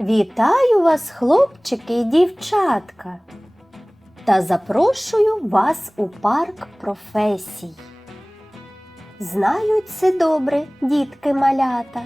Вітаю вас, хлопчики і дівчатка, та запрошую вас у парк професій. Знають це добре, дітки малята.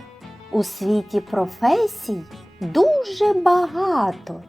У світі професій дуже багато.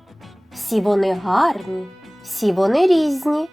Всі вони гарні, всі вони різні,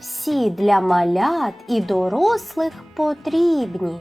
всі для малят і дорослих потрібні.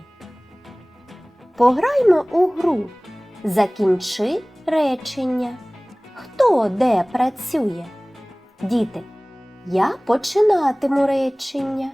Пограймо у гру. Закінчи речення. Хто де працює? Діти, я починатиму речення,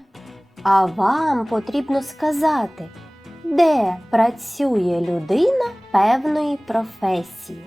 а вам потрібно сказати, де працює людина певної професії.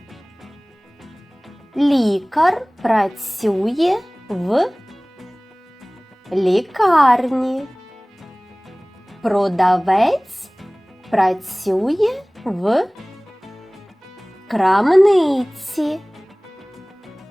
Лікар працює в лікарні. Продавець працює в крамниці.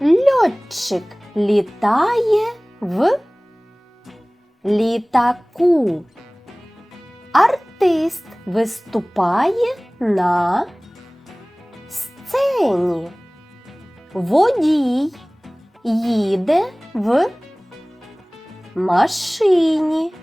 Льотчик літає в літаку. Артист виступає на сцені. Водій їде в машині.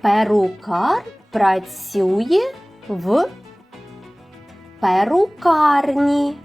Перукар працює в перукарні.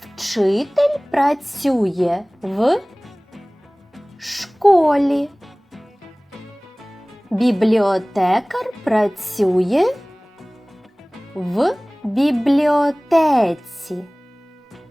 Вчитель працює в школі. Бібліотекар працює в бібліотеці.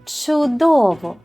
Чудово!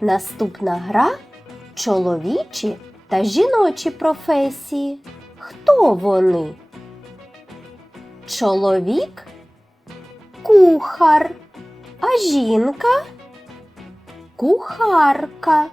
Наступна гра чоловічі та жіночі професії. Хто вони? Чоловік кухар, а жінка кухарка.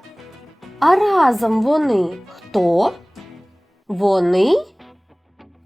А разом вони хто? Вони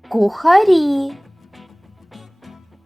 кухарі.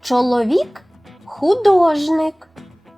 Чоловік художник,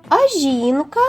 а жінка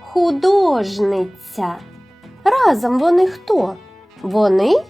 художниця. Разом вони хто? Вони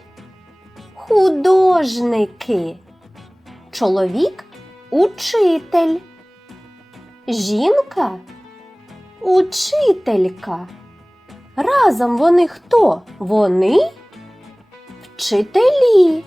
художники. Чоловік учитель. Жінка учителька. Разом вони хто? Вони вчителі.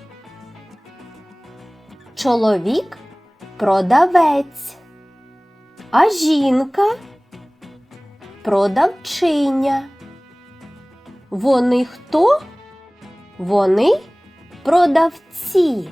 Чоловік продавець, а жінка продавчиня. Вони хто? Вони продавці.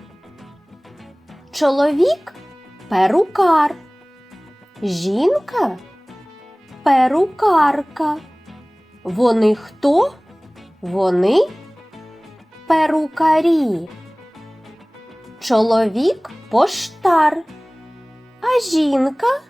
Чоловік перукар. Жінка перукарка. Вони хто? Вони перукарі. Чоловік поштар, а жінка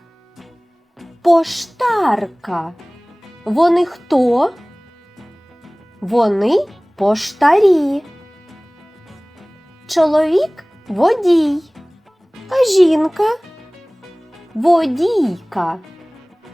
поштарка. Вони хто? Вони поштарі. Чоловік водій, а жінка водійка.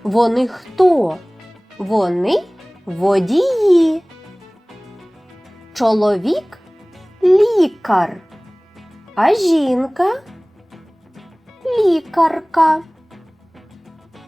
Вони хто? Вони водії. Чоловік лікар, а жінка лікарка.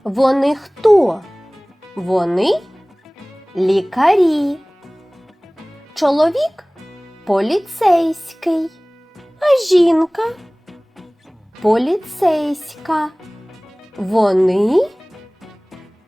Вони хто? Вони лікарі. Чоловік поліцейський, а жінка поліцейська. Вони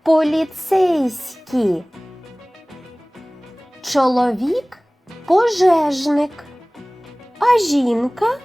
поліцейські. Чоловік пожежник, а жінка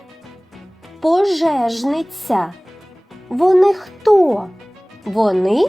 пожежниця. Вони хто? Вони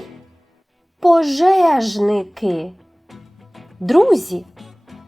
пожежники. Друзі,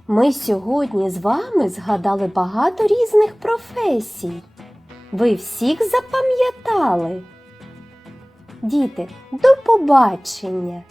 ми сьогодні з вами згадали багато різних професій. Ви всіх запам'ятали? Діти, до побачення!